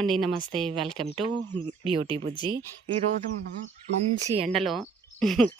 అండి. నమస్తే. Welcome to beauty Bujji. ఈరోజు మనం మంచి ఎండలో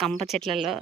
కంప చెట్లలో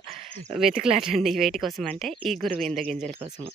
వెతుకులాటండి. వేటి కోసం అంటే ఈ గురువింద గింజల కోసము.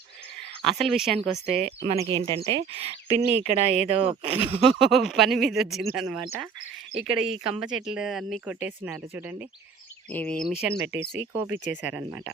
అసలు విషయానికి వస్తే మనకేంటంటే పిన్ని ఇక్కడ ఏదో పని మీద వచ్చిందనమాట. ఇక్కడ ఈ కంప చెట్లు అన్నీ కొట్టేసినారు చూడండి. ఇవి మిషన్ పెట్టేసి కోపిచ్చేసారనమాట.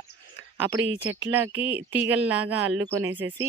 అప్పుడు ఈ చెట్లకి తీగల్లాగా అల్లుకొనేసేసి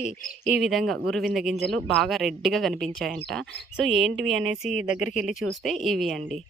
ఈ విధంగా గురువింద గింజలు బాగా రెడ్గా కనిపించాయంట. సో ఏంటివి అనేసి దగ్గరికి వెళ్ళి చూస్తే ఇవి అండి.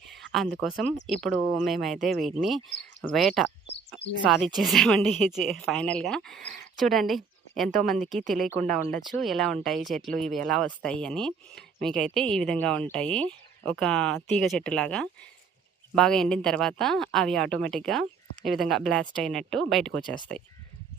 అందుకోసం ఇప్పుడు మేమైతే వీటిని వేట సాధించేసామండి. ఫైనల్గా. చూడండి ఎంతోమందికి తెలియకుండా ఉండొచ్చు. ఎలా ఉంటాయి చెట్లు? ఇవి ఎలా వస్తాయి? అని మీకైతే ఈ విధంగా ఉంటాయి. ఒక తీగ చెట్టులాగా బాగా ఎండిన తర్వాత అవి ఆటోమేటిక్గా ఈ విధంగా బ్లాస్ట్ అయినట్టు బయటకు వచ్చేస్తాయి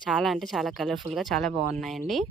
చాలా అంటే చాలా కలర్ఫుల్గా చాలా బాగున్నాయండి.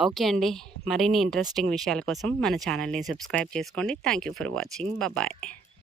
ఓకే అండి. మరిన్ని ఇంట్రెస్టింగ్ విషయాల కోసం మన ఛానల్ని సబ్స్క్రైబ్ చేసుకోండి. Thank you for watching. Bye.